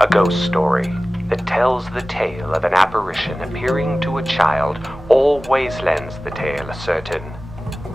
A ghost story that tells the tale of an apparition appearing to a child always lends the tale a certain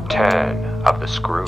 turn of the screw.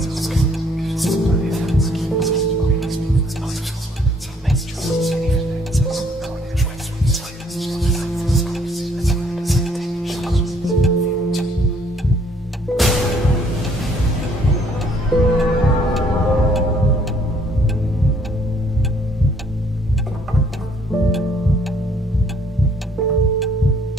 Thanks.